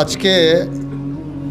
আজকে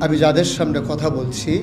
আমি যাদের সামনে কথা বলছি,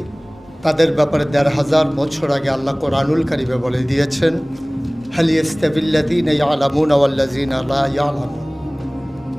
তাদের ব্যাপারে দেড় হাজার বছর আগে আল্লাহ কোরআনুল কারিমে বলে দিয়েছেন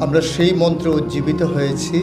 আমরা সেই মন্ত্র উজ্জীবিত হয়েছি,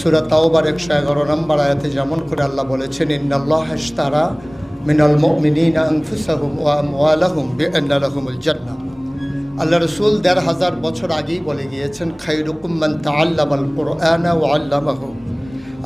সুরা তাওবার একশো এগারো নম্বর আয়াতে যেমন করে আল্লাহ বলেছেন, ইন্নাল্লাহ হাস্তারা মিনাল মিনিন আনফুসাহুম ওয়া আমওয়ালাহুম বিআন্না লাহুমুল জান্নাহ। আল্লাহ রসুল দেড় হাজার বছর আগেই বলে গিয়েছেন খাইরুকুম্মান তাল্লামাল কোরআনা ও আল্লামাহ।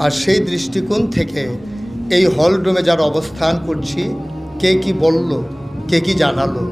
আর সেই দৃষ্টিকোণ থেকে এই হল রুমে যার অবস্থান করছি, কে কি বলল, কে কি জানালো,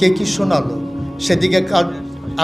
কে কি শোনালো, সেদিকে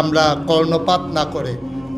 আমরা কর্ণপাত না করে,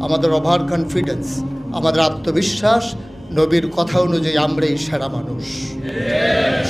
আমাদের ওভার কনফিডেন্স আমাদের আত্মবিশ্বাস, নবীর কথা অনুযায়ী আমরাই সেরা মানুষ।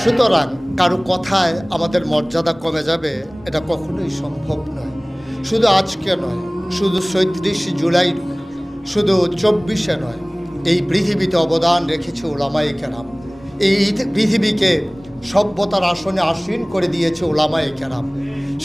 সুতরাং কারও কথায় আমাদের মর্যাদা কমে যাবে, এটা কখনোই সম্ভব নয়। শুধু আজকে নয়, শুধু সৈত্রিশে জুলাই নয়, শুধু চব্বিশে নয়, এই পৃথিবীতে অবদান রেখেছে ওলামাই কেরাম। এই পৃথিবীকে সভ্যতার আসনে আসীন করে দিয়েছে ওলামাই কেরাম।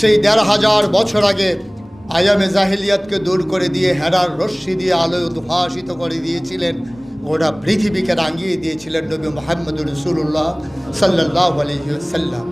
সেই দেড় হাজার বছর আগে আয়ামে জাহিলিয়াতকে দূর করে দিয়ে হেরার রশ্মি দিয়ে আলোয় উদ্ভাসিত করে দিয়েছিলেন। গোটা পৃথিবীকে রাঙিয়ে দিয়েছিলেন নবী মোহাম্মদ রসুল্লাহ সাল্লাহ আলহিসাল্লাম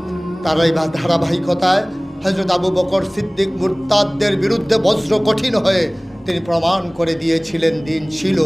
তার এই ধারাবাহিকতায় হজরত আবু বকর সিদ্দিক মুরতাদদের বিরুদ্ধে বজ্র কঠিন হয়ে তিনি প্রমাণ করে দিয়েছিলেন, দিন ছিল,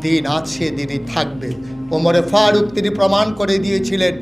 দিন আছে, দিনই থাকবে। ওমরে ফারুক তিনি প্রমাণ করে দিয়েছিলেন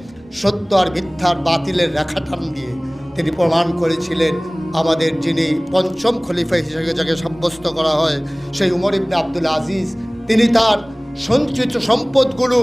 সত্য আর মিথ্যার বাতিলের রেখা টান দিয়ে। তিনি প্রমাণ করেছিলেন, আমাদের যিনি পঞ্চম খলিফা হিসেবে যাকে সাব্যস্ত করা হয়, সেই উমর ইবনে আব্দুল আজিজ, তিনি তার সঞ্চিত সম্পদগুলো,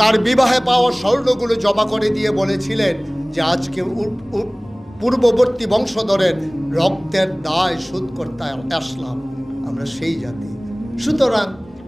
তার বিবাহে পাওয়া স্বর্ণগুলো জমা করে দিয়ে বলেছিলেন যে, আজকে পূর্ববর্তী বংশধরের রক্তের দায় শোধ করতে আসলাম। আমরা সেই জাতি। সুতরাং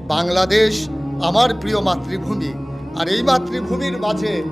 বাংলাদেশ আমার প্রিয় মাতৃভূমি। আর এই মাতৃভূমির মাঝে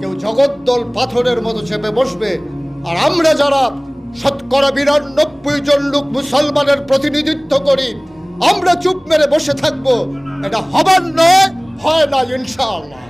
কেউ জগদ্দল পাথরের মতো চেপে বসবে। আর আমরা যারা শতকরা বিরানব্বই জন লোক মুসলমানের প্রতিনিধিত্ব করি, আমরা চুপ মেরে বসে থাকব। এটা হবার নয়, হয় না, ইনশাআল্লাহ।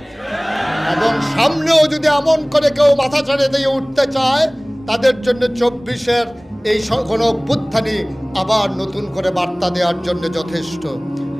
এবং সামনেও যদি এমন করে কেউ মাথা ছেড়ে দিয়ে উঠতে চায় তাদের জন্য চব্বিশের এই কোনো অভ্যুত্থানই আবার নতুন করে বার্তা দেওয়ার জন্য যথেষ্ট।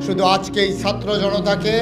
শুধু আজকে এই ছাত্র জনতাকে,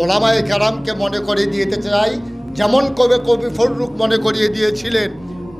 ওলামায়ে কারামকে মনে করে দিতে চাই, যেমন কবে কবি ফররুখ মনে করিয়ে দিয়েছিলেন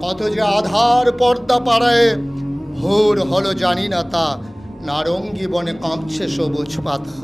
কত যে আধার পর্দা পাড়ায় ভোর হলো জানি না তা, নারঙ্গি বনে কাঁপছে সবুজ পাতা।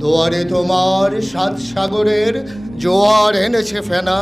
দোয়ারে তোমার সাত সাগরের জোয়ার এনেছে ফেনা,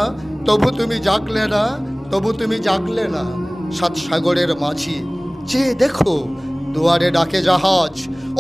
তবু তুমি জাগলে না, তবু তুমি জাগলে না। সাত সাগরের মাঝি যে দেখো, দুয়ারে ডাকে জাহাজ,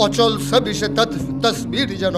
অচল সবিষে তসবির যেন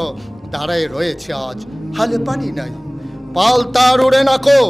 দাঁড়ায় রয়েছে আজ। হালে পানি নাই, পাল তার উড়ে নাকো,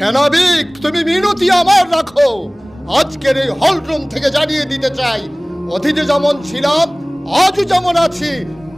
হেনাবিক, তুমি মিনতি আমার রাখো। আজকের এই হলরুম থেকে জানিয়ে দিতে চাই, অতীতে যেমন ছিলাম, আজও যেমন আছি,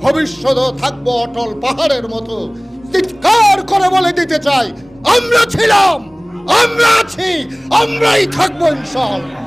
ভবিষ্যতেও থাকব অটল পাহাড়ের মতো। চিৎকার করে বলে দিতে চাই, আমরা ছিলাম! আমরা আছি আমরাই থাকব ইনশাআল্লাহ।